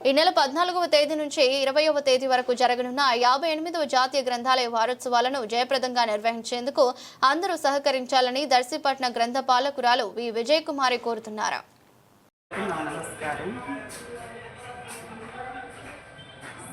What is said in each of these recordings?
ఈ నెల పద్నాలుగవ తేదీ నుంచి ఇరవయవ తేదీ వరకు జరగనున్న యాభై ఎనిమిదవ జాతీయ గ్రంథాలయ వారోత్సవాలను జయప్రదంగా నిర్వహించేందుకు అందరూ సహకరించాలని దర్శిపట్న గ్రంథ పాలకురాలు వి. విజయ్ కుమారి కోరుతున్నారు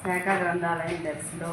శాఖ గ్రంథాలయం దర్శిలో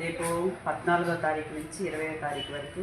రేపు పద్నాలుగో తారీఖు నుంచి ఇరవై తారీఖు వరకు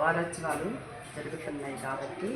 వారోత్సవాలు జరుగుతున్నాయి కాబట్టి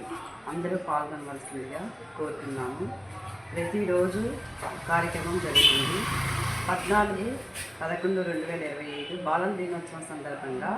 అందరూ పాల్గొనవలసిందిగా కోరుతున్నాము. ప్రతిరోజు కార్యక్రమం జరుగుతుంది. పద్నాలుగు పదకొండు రెండు వేల ఇరవై ఐదు బాలల దినోత్సవం సందర్భంగా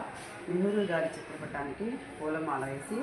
నెహ్రూ గారి చిత్రపటానికి పూలమాల వేసి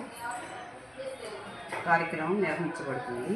కార్యక్రమం నిర్వహించబడుతుంది.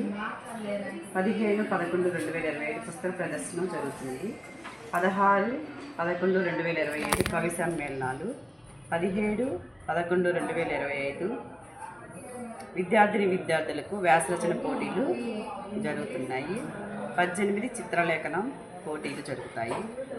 పదిహేను పదకొండు రెండు వేల ఇరవై ఐదు పుస్తక ప్రదర్శన జరుగుతుంది. పదహారు పదకొండు రెండు వేల ఇరవై ఐదు కవి సమ్మేళనాలు. పదిహేడు పదకొండు రెండు వేల ఇరవై ఐదు విద్యార్థిని విద్యార్థులకు వ్యాసరచన పోటీలు జరుగుతున్నాయి. పద్దెనిమిది చిత్రలేఖనం పోటీలు జరుగుతాయి.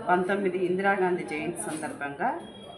పంతొమ్మిది ఇందిరాగాంధీ జయంతి సందర్భంగా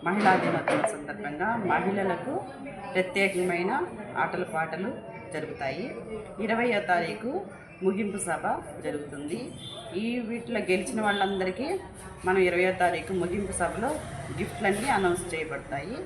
మహిళా దినోత్సవం సందర్భంగా మహిళలకు ప్రత్యేకమైన ఆటల పాటలు జరుగుతాయి. ఇరవయో తారీఖు ముగింపు సభ జరుగుతుంది. ఈ వీటిలో గెలిచిన వాళ్ళందరికీ మనం ఇరవయో తారీఖు ముగింపు సభలో గిఫ్ట్లన్నీ అనౌన్స్ చేయబడతాయి.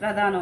ప్రధాన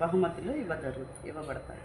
బహుమతులు ఇవ్వజరు ఇవ్వబడతాయి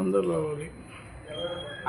అందరు రావాలి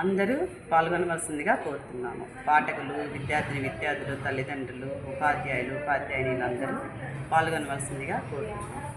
అందరూ పాల్గొనవలసిందిగా కోరుతున్నాము. పాఠకులు విద్యార్థిని విద్యార్థులు తల్లిదండ్రులు ఉపాధ్యాయులు ఉపాధ్యాయులు అందరూ పాల్గొనవలసిందిగా కోరుతున్నాము.